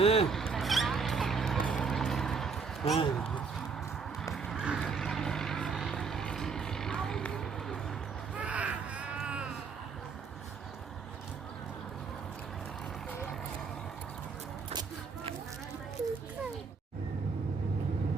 อืมอืม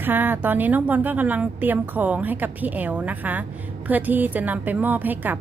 ค่ะ ตอนนี้น้องบอลก็กำลังเตรียมของให้กับพี่แอลนะคะ เพื่อที่จะนำไปมอบให้กับ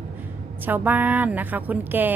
ชาวบ้านนะคะ คนแก่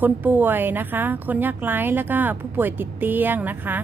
คนป่วยนะคะ คนยากไร้แล้วก็ผู้ป่วยติดเตียงนะคะ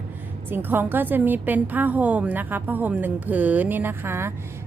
สิ่งของก็จะมีเป็นผ้าห่มนะคะผ้าห่มหนึ่งผืนนี่นะคะ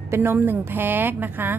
เป็นนมหนึ่งแพ็คนะคะ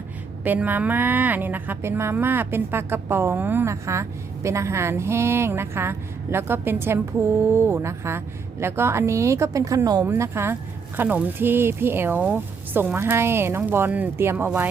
เป็นมาม่าเนี่ยนะคะ เป็นมาม่าเป็นปลากระป๋องนะคะ เป็นอาหารแห้งนะคะ แล้วก็เป็นแชมพูนะคะ แล้วก็อันนี้ก็เป็นขนมนะคะ ขนมที่พี่เอลส่งมาให้น้องบอลเตรียมเอาไว้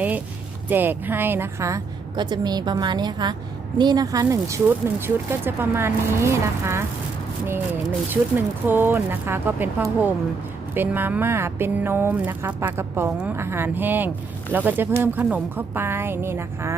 แจกให้นะคะ ก็จะมีประมาณนี้นะคะ นี่นะคะหนึ่งชุดหนึ่งชุดก็จะประมาณนี้นะคะนี่หนึ่งชุดหนึ่งโคนนะคะ ก็เป็นผ้าห่มเป็นมาม่าเป็นนมนะคะปลากระป๋องอาหารแห้ง แล้วก็จะเพิ่มขนมเข้าไปนี่นะคะ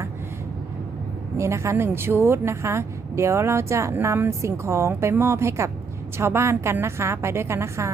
นี่นะคะหนึ่งชุดนะคะ เดี๋ยวเราจะนำสิ่งของไปมอบให้กับชาวบ้านกันนะคะ ไปด้วยกันนะคะ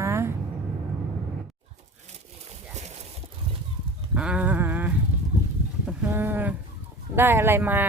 อ่าได้อะไรมา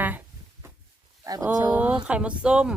ไปปโอ้ระชุมไข่มดส้ม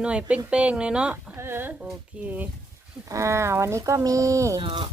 หน่วยเป้งๆเลยเนาะเออโอเค อ่า วันนี้ก็มี เนาะ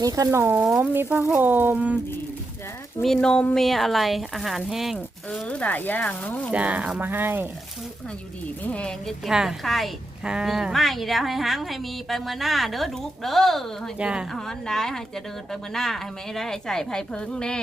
มีขนม มีผ้าห่มดีจ้ะมีนมมีอะไรอาหารแห้งเออด่าย่างเนาะจะเอามาให้ ทุกให้อยู่ดีไม่แห้งจะเจ็บค่ะ จะไข้ค่ะ ดีไม่แล้วให้หังให้มีไปเมื่อหน้าเด้อดุกเด้อให้จ้ะกินอาหารได้ให้จะเดินไปเมื่อหน้าให้ไม่ได้ให้ใส่ไผ่เพิงแน่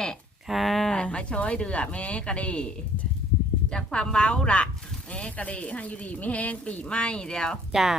ค่ะ มาช่วยเดือแม่กะดี จากความเบ้าละแม่กะดีให้อยู่ดีไม่แห้งปีไหม้เดียวจ้า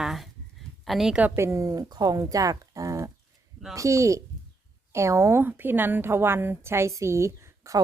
อันนี้ก็เป็นของจากอ่าเนาะพี่แอลพี่นันทวันชัยศรีเขา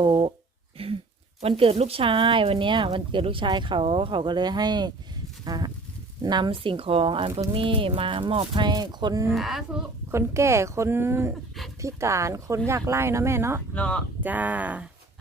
วันเกิดลูกชายวันเนี้ย วันเกิดลูกชายเขาเขาก็เลยให้อ่านำสิ่งของอันพวกนี้มามอบให้คนสาธุคนแก่คนพิการคนยากไร้เนาะแม่เนาะเนาะ จ้า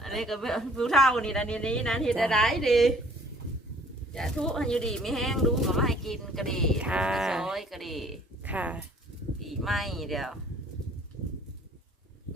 อันนี้ก็ผู้เท่านี่นะนี่นี้นะที่จะได้ดีจะทุให้อยู่ดีไม่แห้งดูก็มาให้กินก็ดีค่ะไปซอยก็ดีค่ะดีไหมเดียว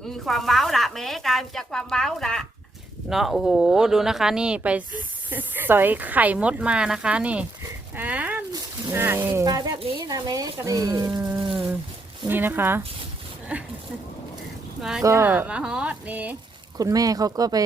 มีความเบ้าละแม้กลายจากความเบ้าละเนาะโอ้โหดูนะคะนี่ไปสอยไข่มดมานะคะนี่อ่านนี่อ่านกินไปแบบนี้นะแม่ก็อืดีมนี่นะคะ มาก็จ้ามาฮอตนี่ คุณแม่เขาก็ไป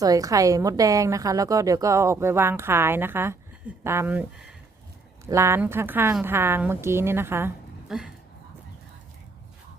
สอยไข่มดแดงนะคะ แล้วก็เดี๋ยวก็เอาออกไปวางขายนะคะ ตามร้านข้างๆทางเมื่อกี้นี่นะคะ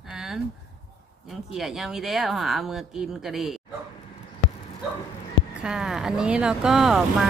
อ่านยังเขียดยังมีแล้วหาเอามือกินก็ดีค่ะ อันนี้เราก็มา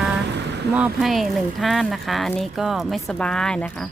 มอบให้หนึ่งท่านนะคะ อันนี้ก็ไม่สบายนะคะ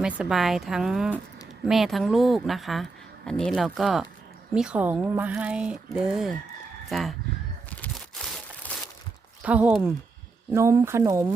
ไม่สบายทั้งแม่ทั้งลูกนะคะ อันนี้เราก็มีของมาให้เด้อ จ้ะผ้าห่ม นมขนม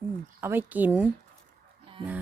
อืมเอาไว้กินนะ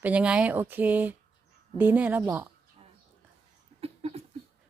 เป็นยังไง โอเค ดีแน่แล้วบอก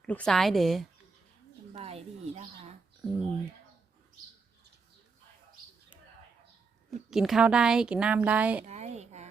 ลูกซ้ายเด้อสบายดีนะคะ อืม กินข้าวได้ กินน้ำได้ ได้ค่ะ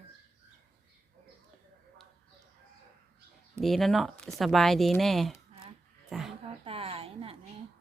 ดีแล้วเนาะ สบายดีแน่ ค่ะ จ้ะ เข้าตายน่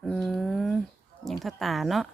ะแน่อืมยังทัตาเนาะ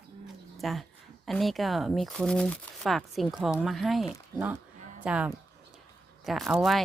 จ้ะอันนี้ก็มีคุณฝากสิ่งของมาให้เนาะจะก็เอาไว้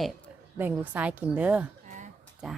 แบ่งลูกซ้ายกินเด้อค่ะจ้ะ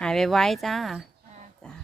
หายไปไว้จ้าค่ะจ้ะ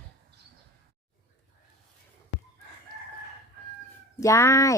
ยาย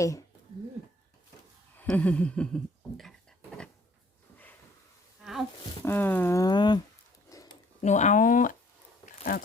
เอาอืมหนูเอาเอ่อ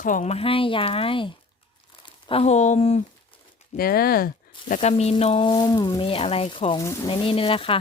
ของมาให้ยายผ้าห่มเด้อแล้วก็มีนมมีอะไรของในนี่นี่แหละค่ะ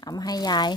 เอามาให้ยาย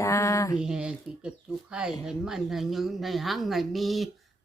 จ้ามีแหงสิเก็บจุไข่เห็นมันให้ยืนในห้างให้มี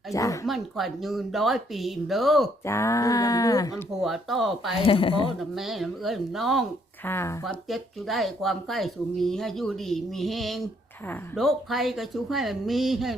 อาจ้ะยุมันขวัญยืนร้อยปีอิ่มเด้อจ้าคือยังลูกมันผัวต่อไปพ่อน้ำแม่น้ำเอ้ยน้องค่ะ ความเจ็บจุได้ความไข้สุมีให้อยู่ดีมีแหงค่ะโรคภัยก็ชุให้มันมีให้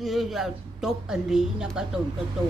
ที่จะจบอันดีนะกระตุนกระโต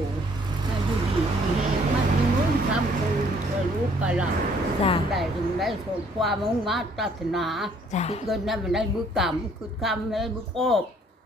ให้อยู่ดีมีแหงมันมีเงินทำคูกระลูกกระหลับจ้าได้ถึงได้ความมุ่งมาตรารถนาจ้ะ คิดเงินให้มันได้มือกำคือคำให้ได้มือโคบ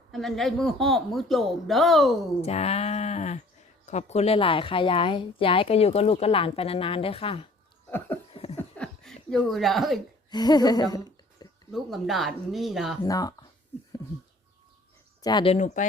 ให้มันได้มือหอบมือโจมเด้อจ้า ขอบคุณหลาย ๆ ค่ะยายยายก็อยู่กับลูกกับหลานไปนานๆด้วยค่ะ อยู่เลยอยู่กับลูกกำดาดนี่นะเนาะ จ้าเดี๋ยวหนูไป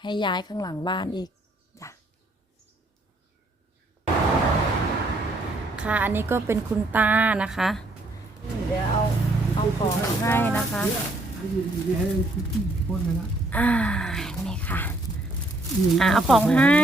ให้ย้ายข้างหลังบ้านอีกจ้ะค่ะอันนี้ก็เป็นคุณตานะคะ เดี๋ยวเอาเอาของให้นะคะอ่านี่ค่ะอะเอาของให้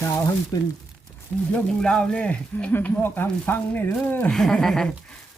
ชาวให้มันเป็นเรื่องดูดาวเนี่ยบอกทำฟังเนี่ยเด้อ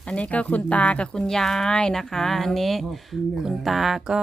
อันนี้ก็คุณตากับคุณยายนะคะ อันนี้ขอบณเนี่ยคุณตาก็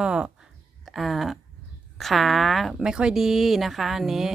อ่าขาไม่ค่อยดีนะคะอันนี้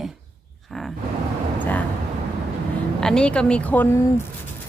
ค่ะจ้ะอันนี้ก็มีคน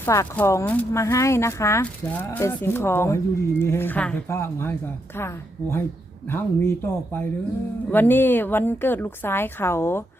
ฝากของมาให้นะคะจ้าเป็นสิ่งของขให้อยู่ดีมีให้ค่ะข้าไปข้ามาให้ก็ค่ะกูให้ทั้งมีต่อไปเด้อวันนี้วันเกิดลูกชายเขา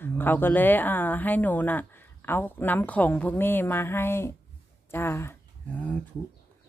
อืมเขาก็เลยอ่าให้หนูน่ะ เอาน้ำของพวกนี้มาให้จ้าสาธุ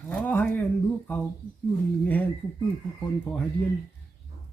ขอให้ลูกเขาอยู่ดีมีแห้งทุกทุกทุกคนขอให้เรียน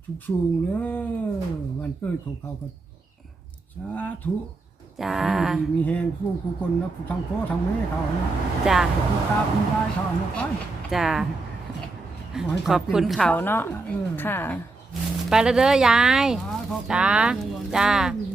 ทุกสูงเด้อวันเกิดของเขาก็สาธุจ้าอยู่ดีมีแห้งทุกทุกคนนะทั้งพ่อทั้งแม่เขานะจ้าคุณตาคุณยายเขานะไปจ้าให้ขอบคุณเขาเนาะออค่ะ ไปแล้วเด้อยายจ้า จ้า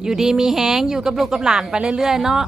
อยู่ดีมีแฮงอยู่กับลูกกับหลานไปเรื่อยๆเนาะ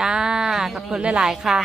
จ้า ขอบคุณหลายๆค่ะ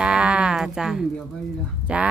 จ้า จ้า เดี๋ยวไปนะ จ้า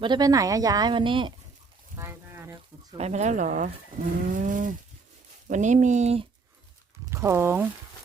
บ่ได้ไปไหนอะยายวันนี้ ไปมาแล้วคุณสุไปมาแล้วเหรอ อืม วันนี้มีของ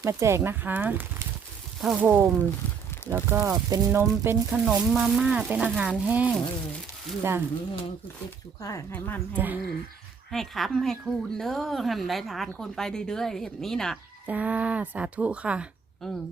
มาแจกนะคะผ้าห่มแล้วก็เป็นนมเป็นขนมมาม่าเป็นอาหารแห้ง เอออยู่จ้ะ ดีมีแหงคือเจ็บสุข้าให้มันให้จ้ะยืนให้ค้ำให้คูณเด้อให้มันได้ทานคนไปเรื่อยๆแบบนี้น่ะ จ้าสาธุค่ะ อืม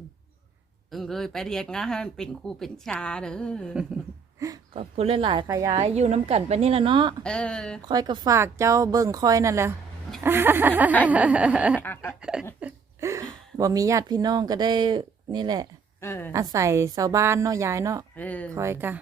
เอิงเลยไปเรียกงานให้มันเป็นครูเป็นชาเด้อ ขอบคุณหลายๆค่ะยายอยู่น้ำกันไปนี่แหละเนาะเออคอยก็ฝากเจ้าเบิ่งคอยนั่นแหละบ่มีญาติพี่น้องก็ได้นี่แหละ เอออาศัยชาวบ้านเนาะยายเนาะเออคอยกะ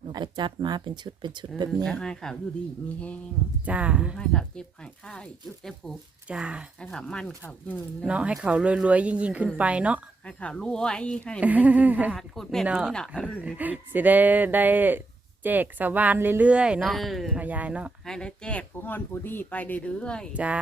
หนูก็จัดมาเป็นชุดเป็นชุดแบบนี้เออก็ให้เขาอยู่ดีมีแห้งจ้าอยู่ให้เขาเจ็บหายไข้อยุดแต่ผูกจ้าให้เขามั่นเขายืนเนาะให้เขารวยๆยิ่งยิ่งๆขึ้นไปเนาะให้เขารวยให้มันได้กินทานคนแบบนี้น่ะเออสิได้ได้แจกชาวบ้านเรื่อยๆเนาะเออค่ะยายเนาะให้ได้แจกผู้ฮอนผู้ดีไปเรื่อยๆจ้า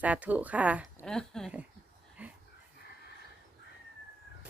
สาธุค่ะเออ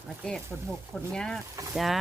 มาแจกคนหกคนยากจ้า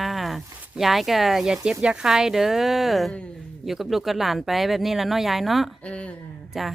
ยายก็อย่าเจ็บอย่าไข้เด้อเอออยู่กับลูกกับหลานไปแบบนี้แล้วเนาะยายเนาะเออจ้ะ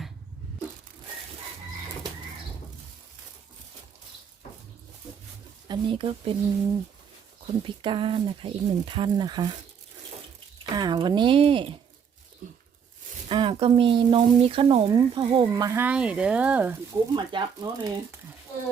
อันนี้ก็เป็นคนพิการนะคะ อีกหนึ่งท่านนะคะ อ่าวันนี้ อ่าก็มีนมมีขนมผ้าห่มมาให้เด้อ กุ้มมาจับเนาะนี่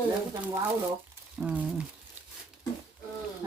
แล้วจังว้าวหรอกอืม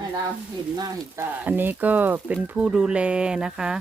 ให้เราเห็นหน้าเห็นตาอันนี้ก็เป็นผู้ดูแลนะคะ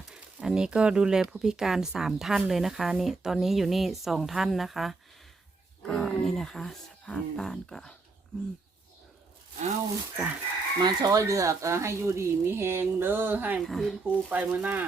อันนี้ก็ดูแลผู้พิการสามท่านเลยนะคะ นี่ตอนนี้อยู่นี่สองท่านนะคะ ก็นี่นะคะ สภาพบ้านก็อืมเอาจ้ะมาช้อยเลือกเอาให้อยู่ดีมีแหงเด้อให้มันค่ะคืนครูไปเมื่อหน้า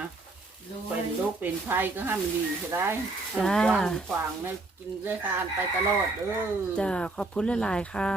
เป็นโรคเป็นภัยก็ให้มันดีใช่ได้ให้จ้ากว้างขวางได้กินได้ทานไปตลอดเด้อ จ้ะขอบคุณหลายๆค่ะ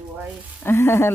รวย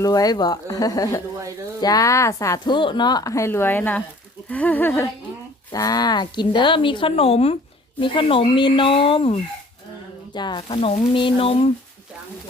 รวยบ่เออให้รวยเด้อจ้าสาธุเนาะให้รวยนะจ้ากินเด้อมีขนม มีขนมมีนมจ้าขนมมีนม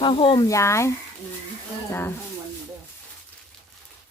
ผ้าห่มยายจ้าให้มันเด้อ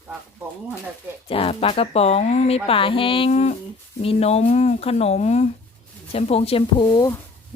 ปากป๋องหันน่ะแกะจ้าปลากระป๋องมีปลาแห้ง มีนมขนม แชมพงแชมพู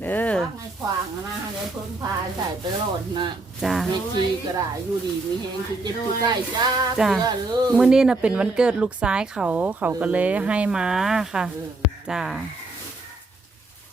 เด้อปากให้ขวางนะให้ได้พ้นพายใส่ไปตลอดนะจ้าแม่ชีก็ได้อยู่ดีมีแหงคือเจ็บคือใกล้จ้าจ้าเชื่อเลยมื้อนี้น่ะเป็นวันเกิดลูกซ้ายเขาเขาก็เลยให้มาค่ะเออจ้า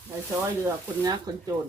ได้ช้อยเรือคนงากคนจน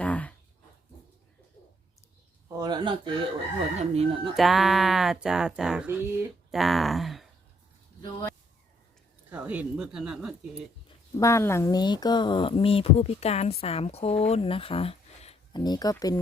จ้าพอแล้วเนาะเจ๊โอ้ยพอทำนี้เนาะเนาะจ้าจ้าจ้าดีจ้าด้วยเขาเห็นเบิดขนาดเนาะเจ๊ บ้านหลังนี้ก็มีผู้พิการสามคนนะคะ อันนี้ก็เป็น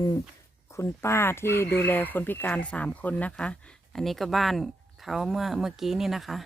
คุณป้าที่ดูแลคนพิการสามคนนะคะ อันนี้ก็บ้านเขาเมื่อเมื่อกี้นี่นะคะ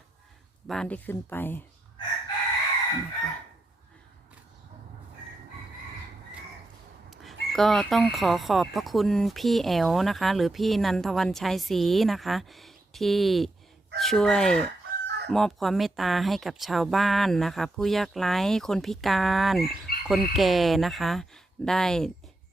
บ้านที่ขึ้นไปนะคะก็ต้องขอขอบพระคุณพี่แอลนะคะ หรือพี่นันทวันชัยศรีนะคะ ที่ช่วย มอบความเมตตาให้กับชาวบ้านนะคะ ผู้ยากไร้คนพิการ คนแก่นะคะ ได้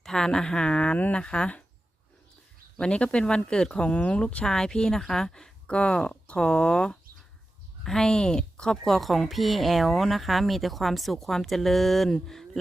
ทานอาหารนะคะ วันนี้ก็เป็นวันเกิดของลูกชายพี่นะคะ ก็ขอให้ครอบครัวของพี่แอลนะคะ มีแต่ความสุขความเจริญ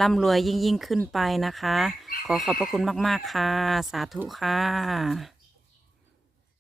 ร่ำรวยยิ่งยิ่งขึ้นไปนะคะ ขอขอบพระคุณมาก ๆ ค่ะ สาธุค่ะ